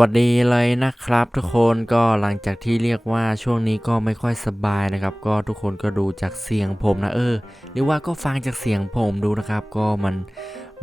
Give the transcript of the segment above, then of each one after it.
วัสดีเลยนะครับทุกคนก็หลังจากที่เรียกว่าช่วงนี้ก็ไม่ค่อยสบายนะครับ ก็ทุกคนก็ดูจากเสียงผมนะเออหรือว่าก็ฟังจากเสียงผมดูนะครับ ก็มัน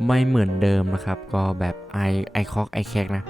ไม่เหมือนเดิมนะครับ ก็แบบไอไอคอกไอแคกนะ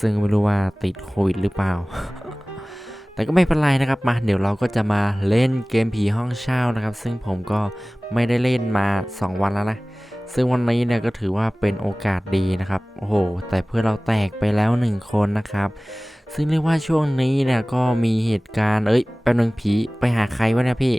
ซึ่งไม่รู้ว่าติดโควิดหรือเปล่า แต่ก็ไม่เป็นไรนะครับมาเดี๋ยวเราก็จะมาเล่นเกมผีห้องเช่านะครับ ซึ่งผมก็ไม่ได้เล่นมา 2 วันแล้วนะ ซึ่งวันนี้เนี่ยก็ถือว่าเป็นโอกาสดีนะครับ โอ้โห แต่เพื่อเราแตกไปแล้วหนึ่งคนนะครับ ซึ่งเรียกว่าช่วงนี้เนี่ยก็มีเหตุการณ์เอ้ยแป๊บนึงผีไปหาใครวะเนี่ยพี่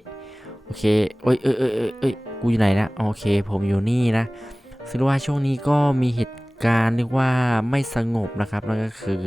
โอเคเอ้ยเอ้ยเอ้ยเอ้ยเอ้ยกูอยู่ไหนนะ โอเค ผมอยู่นี่นะซึ่งเรียกว่าช่วงนี้ก็มีเหตุ การเรียกว่าไม่สงบนะครับนั่นก็คือ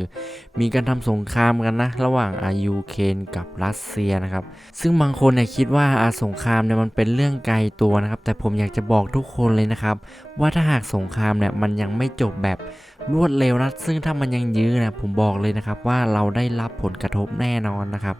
มีการทำสงครามกันนะ ระหว่างอายูเคนกับรัสเซียนะครับ ซึ่งบางคนเนี่ยคิดว่าอาสงครามเนี่ยมันเป็นเรื่องไกลตัวนะครับ แต่ผมอยากจะบอกทุกคนเลยนะครับ ว่าถ้าหากสงครามเนี่ยมันยังไม่จบแบบรวดเร็วนะซึ่งถ้ามันยังยื้อนะผมบอกเลยนะครับว่าเราได้รับผลกระทบแน่นอนนะครับ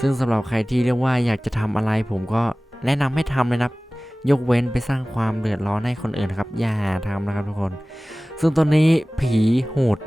ซึ่งสำหรับใครที่เรียกว่าอยากจะทำอะไรผมก็แนะนำให้ทำเลยนะ ยกเว้นไปสร้างความเดือดร้อนให้คนอื่นนะครับ อย่าทำนะครับทุกคน ซึ่งตอนนี้ผีโหด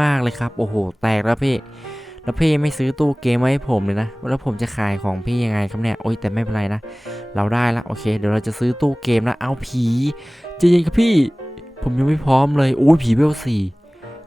มากๆเลยครับ โอ้โห แตกแล้วพี่ แล้วพี่ไม่ซื้อตู้เกมไว้ให้ผมเลยนะ แล้วผมจะขายของพี่ยังไงครับเนี่ย โอ้ยแต่ไม่เป็นไรนะ เราได้ละ โอเค เดี๋ยวเราจะซื้อตู้เกมนะ เอาผีจริงครับพี่ ผมยังไม่พร้อมเลย โอ้ยผีเวลสี่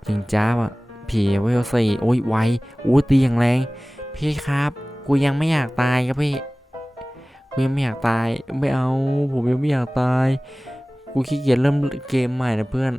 จริงจ้าอะผีเวลสี่โอ้ยไวโอ้ยตีอย่างแรง พี่ครับ กูยังไม่อยากตายครับพี่ กูยังไม่อยากตาย ไม่เอา ผมยังไม่อยากตาย กูขี้เกียจเริ่มเกมใหม่นะเพื่อน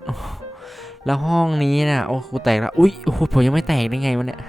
แล้วห้องนี้นะโอ้กูแตกแล้ว อุ้ยโอ้โหผมยังไม่แตกได้ไงวะเนี่ย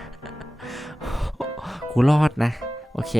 กูรอดนะ โอเค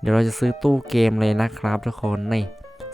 เดี๋ยวเราจะซื้อตู้เกมเลยนะครับทุกคน นี่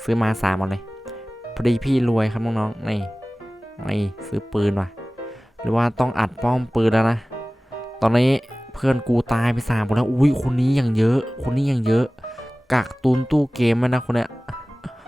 ซื้อมาสามเอาเลย พอดีพี่รวยครับน้องๆ นี่ นี่ซื้อปืนว่ะ หรือว่าต้องอัดป้อมปืนแล้วนะ ตอนนี้เพื่อนกูตายไปสามคนแล้ว อุ้ยคนนี้อย่างเยอะ คนนี้อย่างเยอะ กักตุนตู้เกมนะคนเนี้ย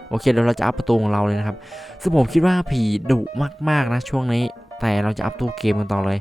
โอเคเดี๋ยวเราจะอัพประตูของเราเลยนะครับ ซึ่งผมคิดว่าผีดุมากๆนะช่วงนี้ แต่เราจะอัพตู้เกมกันต่อเลย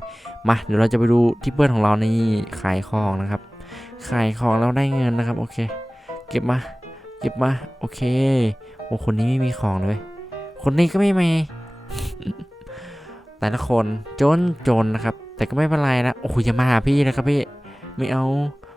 มาเดี๋ยวเราจะไปดูที่เพื่อนของเรานี่ขายของนะครับ ขายของแล้วได้เงินนะครับโอเค เก็บมา เก็บมาโอเคโอ้คนนี้ไม่มีของเลย คนนี้ก็ไม่มีแต่ละคนจนจนนะครับ แต่ก็ไม่เป็นไรนะโอ้โหอย่ามาหาพี่นะครับพี่ไม่เอา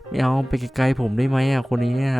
ไม่เอาไปไกลๆผมได้ไหมอะคนนี้เนี่ย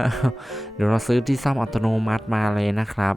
เดี๋ยวเราซื้อที่ซ่อมอัตโนมัติมาเลยนะครับ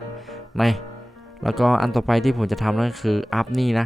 นี่แล้วก็อันต่อไปที่ผมจะทำนั่นก็คืออัพนี่นะ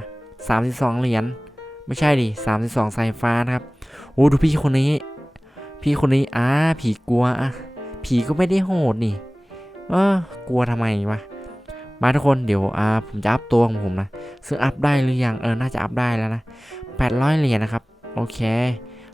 32 เหรียญไม่ใช่ดิ32สายฟ้านะครับโอ้ดูพี่คนนี้ พี่คนนี้อ่าผีกลัวอะผีก็ไม่ได้โหดนี่เออกลัวทำไมวะมาทุกคนเดี๋ยวอ่าผมจะอัพตัวของผมนะซึ่งอัพได้หรือยังเออน่าจะอัพได้แล้วนะ800เหรียญนะครับโอเค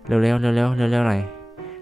เร็วๆเร็วๆเร็วๆเร็วๆหน่อย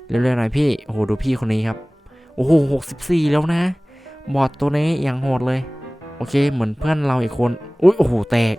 เร็วๆหน่อยพี่โอ้โหดูพี่คนนี้ครับ โอ้โห64แล้วนะ บอดตัวนี้อย่างโหดเลย โอเค เหมือนเพื่อนเราอีกคนอุ้ยโอ้โหแตก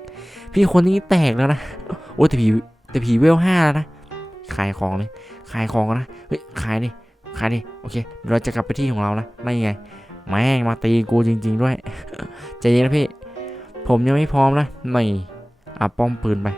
พี่คนนี้แตกแล้วนะโอ้แต่ผีแต่ผีเวลห้าแล้วนะขายของเลยขายของนะเฮ้ยขายดิขายดิโอเคเดี๋ยวเราจะกลับไปที่ของเรานะไม่ไงแม่งมาตีกูจริง ๆ ด้วยใจเย็นนะพี่ ผมยังไม่พร้อมนะนี่อะป้อมปืนไป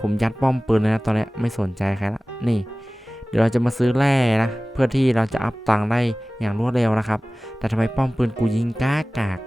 ผมยัดป้อมปืนเลยนะตอนนี้ไม่สนใจใครละนี่ เดี๋ยวเราจะมาซื้อแร่นะ เพื่อที่เราจะอัพตังได้อย่างรวดเร็วนะครับ แต่ทำไมป้อมปืนกูยิงก้ากาก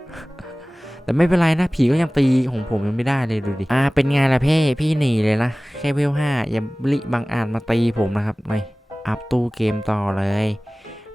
แต่ไม่เป็นไรนะ ผีก็ยังตีของผมยังไม่ได้เลยดูดิ อ่า เป็นไงล่ะเพ่พี่หนีเลยนะ แค่เวลห้าอย่าลิบังอาจมาตีผมนะครับ ไม่ อัพตู้เกมต่อเลย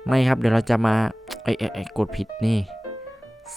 ไม่ครับ เดี๋ยวเราจะมาไอ้ไอ้ไอ้กดผิดนี่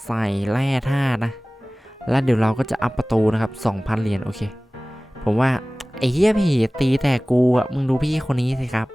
ใส่แร่ธาตุนะ แล้วเดี๋ยวเราก็จะอัพประตูนะครับ2,000เหรียญโอเค ผมว่าไอ้เหี้ยผีตีแต่กูอะมึงดูพี่คนนี้สิครับ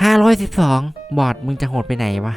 512 บอดมึงจะโหดไปไหนวะ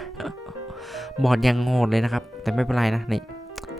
บอดยังโหดเลยนะครับ แต่ไม่เป็นไรนะนี่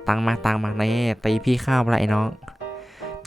ตังมาตังมาในตีพี่ข้าวมาละไอ้น้อง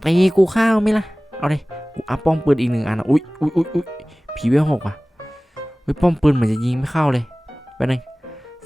ตีกูข้าวไหม่ละเอาดิกูอัพป้อมปืนอีกหนึ่งอันอุ้ยอุ้ยอุ้ยอุ้ยผีเวลหกว่ะอุ้ยป้อมปืนเหมือนจะยิงไม่เข้าเลยไปหนึ่ง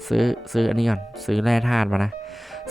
ซื้อซื้ออันนี้ก่อนซื้อแร่ธาตุมานะ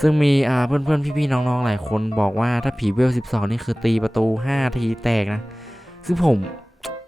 ซึ่งมีอ่าเพื่อนเพื่อนพี่ๆน้องๆหลายคนบอกว่าถ้าผีเวล12นี่คือตีประตู5ทีแตกนะ ซึ่งผม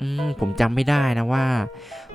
อืมผมจำไม่ได้นะว่า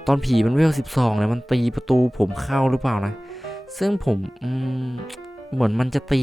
ตอนผีมันเวล12เนี่ยมันตีประตูผมเข้าหรือเปล่านะ ซึ่งผมอืมเหมือนมันจะตี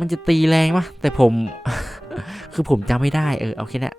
มันจะตีแรงปะแต่ผม คือผมจำไม่ได้เออโอเคเนี่ย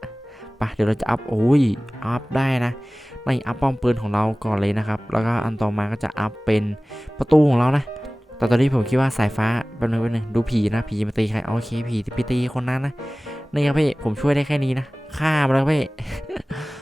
ไปะเดี๋ยวเราจะอัพโอ้ยอัพได้นะในอัพป้อมปืนของเราก่อนเลยนะครับ แล้วก็อันต่อมาก็จะอัพเป็นประตูของเรานะแต่ตอนนี้ผมคิดว่าสายฟ้าแป๊บนึงแป๊บนึงดูผีนะผีมาตีใครโอเคผีไปตีคนนั้นนะนี่ครับพี่ผมช่วยได้แค่นี้นะ ฆ่ามันแล้วพี่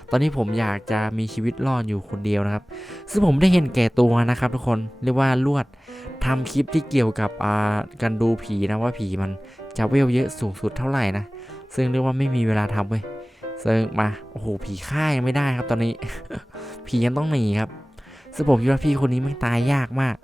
ตอนนี้ผมอยากจะมีชีวิตรอดอยู่คนเดียวนะครับ ซึ่งผมได้เห็นแก่ตัวนะครับ ทุกคนเรียกว่าลวดทำคลิปที่เกี่ยวกับอ่าการดูผีนะว่าผีมันจะเวลเยอะสูงสุดเท่าไหร่นะ ซึ่งเรียกว่าไม่มีเวลาทำเว้ยซึ่งมาโอ้โหผีฆ่ายังไม่ได้ครับตอนนี้ ผียังต้องหนีครับ ซึ่งผมคิดว่าพี่คนนี้มันตายยากมาก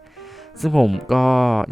ซึ่งผมก็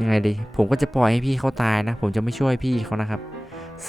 ยังไงดี ผมก็จะปล่อยให้พี่เขาตายนะ ผมจะไม่ช่วยพี่เขานะครับ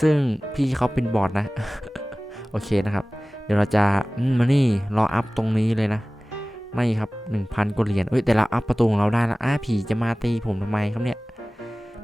ซึ่งพี่เขาเป็นบอทนะ โอเคนะครับ เดี๋ยวเราจะมานี่รออัพตรงนี้เลยนะไม่ครับ1,000กว่าเหรียญเอ้ยแต่เราอัพประตูของเราได้ล้วอ้าผีจะมาตีผมทำไมครับเนี่ย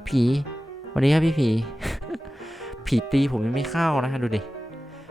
ผีวันนี้ครับพี่ผีผีตีผมยังไม่เข้านะฮะดูดิ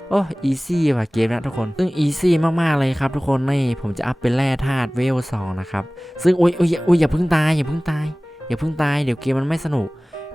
โอ้อีซี่ว่ะเกมนะทุกคน ซึ่งอีซี่มากๆเลยครับทุกคนนี่ผมจะอัพเป็นแร่ธาตุเวลสองนะครับ ซึ่งอุ้ยอุ้ยอุ้ยอย่าเพิ่งตายอย่าเพิ่งตายอย่าเพิ่งตายเดี๋ยวเกมมันไม่สนุก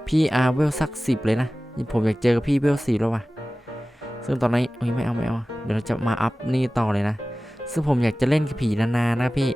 พี่อาเวลสักสิบเลยนะ ผมอยากเจอกับพี่เวลสี่แล้วว่ะ ซึ่งตอนนี้อุ้ยไม่เอาไม่เอา เดี๋ยวเราจะมาอัพนี่ต่อเลยนะ ซึ่งผมอยากจะเล่นกับผีนานๆนะพี่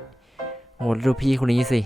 โอ้ดูพี่คนนี้สิ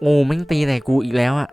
โอ้แม่งตีแต่กูอีกแล้วอะ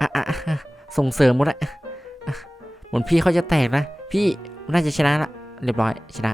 อะอะอะส่งเสริมหมดอะอะเหมือนพี่เขาจะแตกนะ พี่น่าจะชนะละ เรียบร้อยชนะ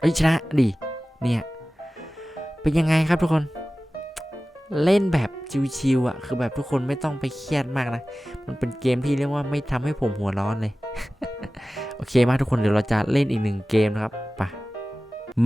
เอ้ยชนะดีเนี่ย เป็นยังไงครับทุกคน เล่นแบบชิวๆอะ คือแบบทุกคนไม่ต้องไปเครียดมากนะ มันเป็นเกมที่เรียกว่าไม่ทำให้ผมหัวร้อนเลย โอเคมาทุกคนเดี๋ยวเราจะเล่นอีกหนึ่งเกมนะครับไป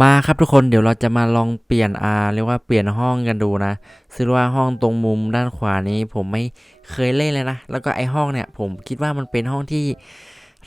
มาครับทุกคนเดี๋ยวเราจะมาลองเปลี่ยนอาเรียกว่าเปลี่ยนห้องกันดูนะซึ่งว่าห้องตรงมุมด้านขวานี้ผมไม่เคยเล่นเลยนะ แล้วก็ไอห้องเนี่ยผมคิดว่ามันเป็นห้องที่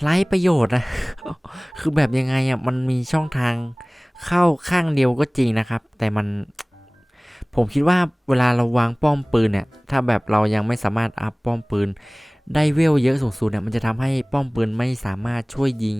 ไร้ประโยชน์นะ คือแบบยังไงอะมันมีช่องทางเข้าข้างเดียวก็จริงนะครับ แต่มัน ผมคิดว่าเวลาเราวางป้อมปืนเนี่ย ถ้าแบบเรายังไม่สามารถอัพป้อมปืน ได้เวลเยอะสูงสุดเนี่ย มันจะทำให้ป้อมปืนไม่สามารถช่วยยิง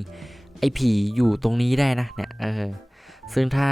ไอ้ผีอยู่ตรงนี้ได้นะเนี่ย เออ ซึ่งถ้า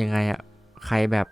ยังไงอะใครแบบ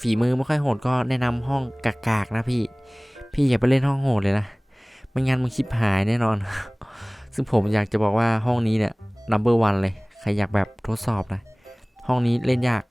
ฝีมือไม่ค่อยโหดก็แนะนำห้องกากๆนะพี่ พี่อย่าไปเล่นห้องโหดเลยนะ ไม่งั้นมึงชิบหายแน่นอน ซึ่งผมอยากจะบอกว่าห้องนี้เนี่ย number one เลย ใครอยากแบบทดสอบนะ ห้องนี้เล่นยาก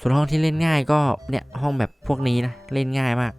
ส่วนห้องที่เล่นง่ายก็เนี่ยห้องแบบพวกนี้นะเล่นง่ายมาก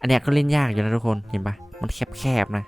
อันเนี้ยก็เล่นยากอยู่นะทุกคนเห็นปะมันแคบๆนะ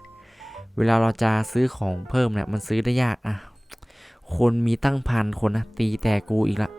เวลาเราจะซื้อของเพิ่มเนี่ยมันซื้อได้ยากอะคนมีตั้งพันคนนะตีแต่กูอีกละ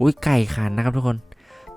อุ้ยไก่ขันนะครับทุกคน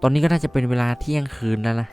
ตอนนี้ก็น่าจะเป็นเวลาเที่ยงคืนแล้วนะ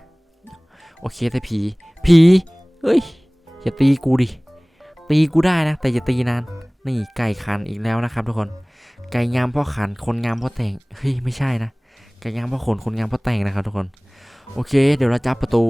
โอเคแต่ผีผีเฮ้ยอย่าตีกูดิตีกูได้นะ แต่อย่าตีนานนี่ไก่ขันอีกแล้วนะครับทุกคน ไก่งามเพราะขันคนงามเพราะแต่งเฮ้ยไม่ใช่นะ ไก่งามเพราะขนคนงามเพราะแต่งนะครับทุกคน โอเค เดี๋ยวเราจับประตู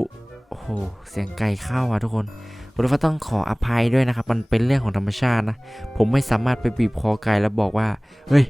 โอ้โห เสียงไก่เข้าอะทุกคนคุณฟ้าต้องขออภัยด้วยนะครับ มันเป็นเรื่องของธรรมชาตินะ ผมไม่สามารถไปบีบคอไก่แล้วบอกว่า เฮ้ย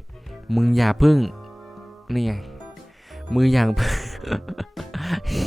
มึงอย่าพึ่ง นี่ไง มืออย่าง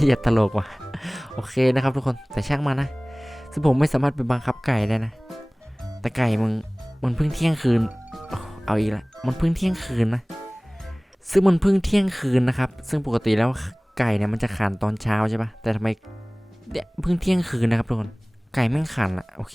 อย่าตลกว่ะ โอเคนะครับทุกคน แต่ช่างมานะ ซึ่งผมไม่สามารถไปบังคับไก่ได้นะ แต่ไก่มึง มันเพิ่งเที่ยงคืน เอาอีกละ มันเพิ่งเที่ยงคืนนะ ซึ่งมันเพิ่งเที่ยงคืนนะครับ ซึ่งปกติแล้วไก่เนี่ยมันจะขันตอนเช้าใช่ปะแต่ทำไมเนี่ยเพิ่งเที่ยงคืนนะครับทุกคนไก่แม่งขันอะโอเค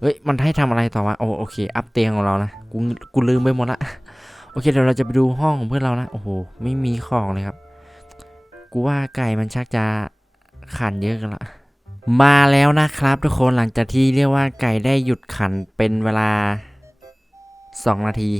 เฮ้ยมันให้ทำอะไรต่อวะโอโอเค อัพเตียงของเรานะกูกูลืมไปหมดละโอเคเดี๋ยวเราจะไปดูห้องของเพื่อนเรานะโอ้โหไม่มีของเลยครับ กูว่าไก่มันชักจะขันเยอะกันละมาแล้วนะครับ ทุกคนหลังจากที่เรียกว่าไก่ได้หยุดขันเป็นเวลา 2 นาที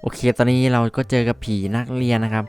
โอเค ตอนนี้เราก็เจอกับผีนักเรียนนะครับ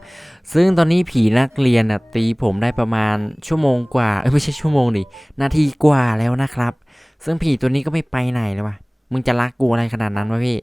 ซึ่งตอนนี้ผีนักเรียนน่ะตีผมได้ประมาณชั่วโมงกว่า เอ้ยไม่ใช่ชั่วโมงดิ นาทีกว่าแล้วนะครับ ซึ่งผีตัวนี้ก็ไม่ไปไหนเลยวะมึงจะรักกูอะไรขนาดนั้นวะพี่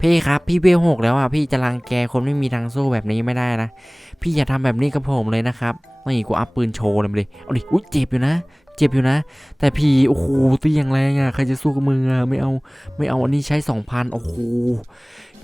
พี่ครับพี่เวลหกแล้วอะพี่จะรังแกคนไม่มีทางสู้แบบนี้ไม่ได้นะ พี่อย่าทำแบบนี้กับผมเลยนะครับนี่กูอัพปืนโชว์เลยมาดิเอาดิ อุ้ยเจ็บอยู่นะ เจ็บอยู่นะ แต่ผีโอ้โหตีอย่างแรงอะใครจะสู้กับมึงอะไม่เอาไม่เอาอันนี้ใช้สองพันโอ้โห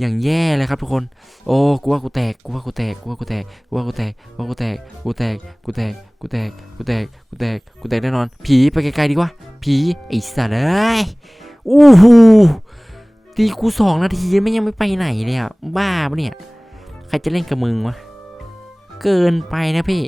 อย่างแย่เลยครับทุกคนโอ้กูว่ากูแตกกูว่ากูแตกกูว่ากูแตกกูว่ากูแตกกูว่ากูแตกกูแตกกูแตกกูแตกกูแตกกูแตกกูแตกแน่นอน ผีไปไกลๆดีกว่า ผีไอ้สัตว์เอ้ยอู้หูตีกูสองนาทีไม่ยังไม่ไปไหนเลยอะบ้าปะเนี่ย ใครจะเล่นกับมึงวะเกินไปนะพี่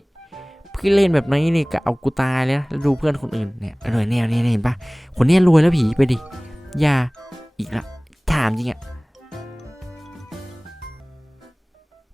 พี่เล่นแบบนี้นี่กะเอากูตายเลยนะแล้วดูเพื่อนคนอื่นเนี่ยร่อยแนวนี่เห็นปะคนนี้รวยแล้วผีไปดิอย่าอีกละถามจริงอะ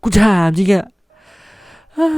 กูถามจริงอะเฮ้ย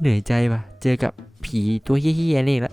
เหนื่อยใจปะเจอกับผีตัวเฮี้ยๆนี่ละ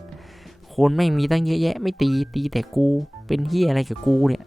คนไม่มีตั้งเยอะแยะ ไม่ตีตีแต่กูเป็นเฮี้ยอะไรกับกูเนี่ย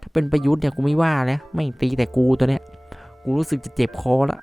ถ้าเป็นประยุทธ์เนี่ยกูไม่ว่าแล้วไม่ตีแต่กูตัวเนี้ยกูรู้สึกจะเจ็บคอละ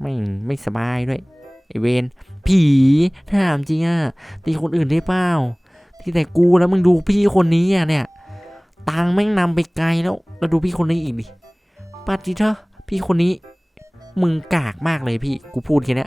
ไม่ไม่สบายด้วย ไอเวนผีถามจริงอะตีคนอื่นได้เปล่าที่แต่กูแล้วมึงดูพี่คนนี้อะเนี่ยตังแม่งนำไปไกลแล้วแล้วดูพี่คนนี้อีกดิปัดจิเถอะพี่คนนี้ มึงกากมากเลยพี่กูพูดแค่นี้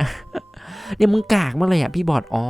เนี่ยมึงกากมากเลยอะพี่บอดอ๋อ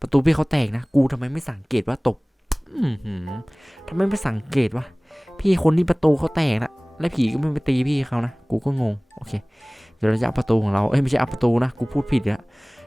ประตูพี่เขาแตกนะกูทำไมไม่สังเกตว่าตกทำไมไม่สังเกตวะพี่คนที่ประตูเขาแตกนะและผีก็ไม่ไปตีพี่เขานะกูก็งงโอเค เดี๋ยวเราจะอัพประตูของเรา เอ้ยไม่ใช่อัพประตูนะ กูพูดผิดแล้ว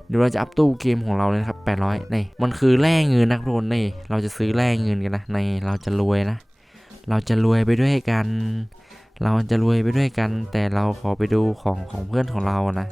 เดี๋ยวเราจะอัพตู้เกมของเราเลยนะครับ800นี่มันคือแร่เงินนะทุกคนนี่ เราจะซื้อแร่เงินกันนะในเราจะรวยนะ เราจะรวยไปด้วยกัน เราจะรวยไปด้วยกัน แต่เราขอไปดูของของเพื่อนของเรานะ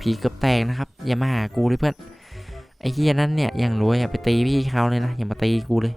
ผีเกือบแตกนะครับ อย่ามาหากูเลยเพื่อนไอ้เฮียนั่นเนี่ยยังรวยอะไปตีพี่เขาเลยนะอย่ามาตีกูเลย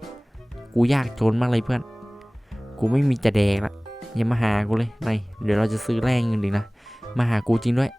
กูยากจนมากเลยเพื่อน กูไม่มีจะแดกละอย่ามาหากูเลยในเดี๋ยวเราจะซื้อแรงเงินดีนะ มาหากูจริงด้วย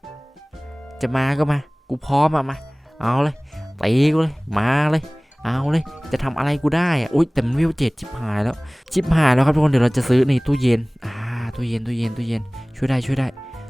จะมาก็มา กูพร้อมอะมา เอาเลยตีกูเลย มาเลย เอาเลย จะทำอะไรกูได้อะอุ้ยแต่มันวิวเจ็ดชิบหายแล้ว ชิบหายแล้วครับทุกคนเดี๋ยวเราจะซื้อนี่ตู้เย็น อ่าตู้เย็นตู้เย็นตู้เย็น ช่วยได้ช่วยได้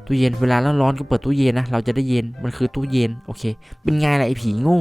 ตู้เย็นเวลาร้อนๆก็เปิดตู้เย็นนะเราจะได้เย็นมันคือตู้เย็นโอเค เป็นไงล่ะไอ้ผีโง่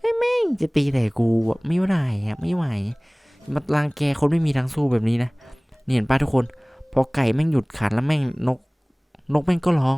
ไอ้แม่งจะตีแต่กูอะไม่ไหวอะไม่ไหวมารังแกคนไม่มีทางสู้แบบนี้นะนี่เห็นป้าทุกคน พอไก่แม่งหยุดขันแล้วแม่งนก นกแม่งก็ร้อง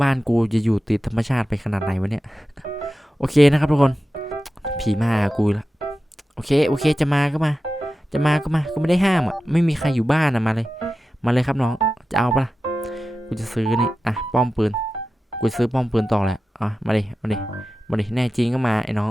บ้านกูจะอยู่ติดธรรมชาติไปขนาดไหนวะเนี่ย โอเคนะครับทุกคน ผีมากูละ โอเค โอเค จะมาก็มา จะมาก็มา ก็ไม่ได้ห้ามอะ ไม่มีใครอยู่บ้านอะ มาเลย มาเลยครับน้อง จะเอาปะล่ะ กูจะซื้อนี่ อะ ป้อมปืน กูซื้อป้อมปืนต่อแหละ อะ มาดิ มาดิ มาดิ แน่จริงก็มาไอ้น้อง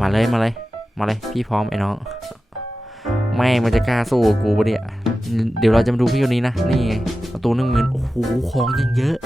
มาเลย มาเลย มาเลย พี่พร้อมไอ้น้อง ไม่มันจะกล้าสู้กูปะเนี่ย เดี๋ยวเราจะมาดูพี่คนนี้นะ นี่ไงประตูหนึ่งหมื่นโอ้โห ของยังเยอะ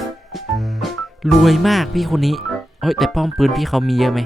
รวยมากพี่คนนี้เฮ้ยแต่ป้อมปืนพี่เขามีเยอะไหม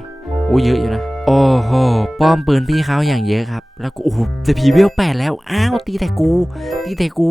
โอ้เยอะอยู่นะ โอ้โห ป้อมปืนพี่เขาอย่างเยอะครับ แล้วกูโอ้โหจะผีเวลแปดแล้ว อ้าว ตีแต่กู ตีแต่กู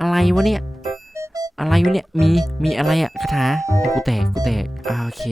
อะไรวะเนี่ย อะไรวะเนี่ย มี มีอะไรอะคาถาโอ้กูแตก กูแตกอ่าโอเค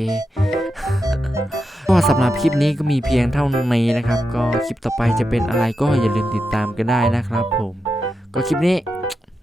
ก็สำหรับคลิปนี้ก็มีเพียงเท่านี้นะครับ ก็คลิปต่อไปจะเป็นอะไรก็อย่าลืมติดตามกันได้นะครับผม ก็คลิปนี้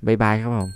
บายบายครับผม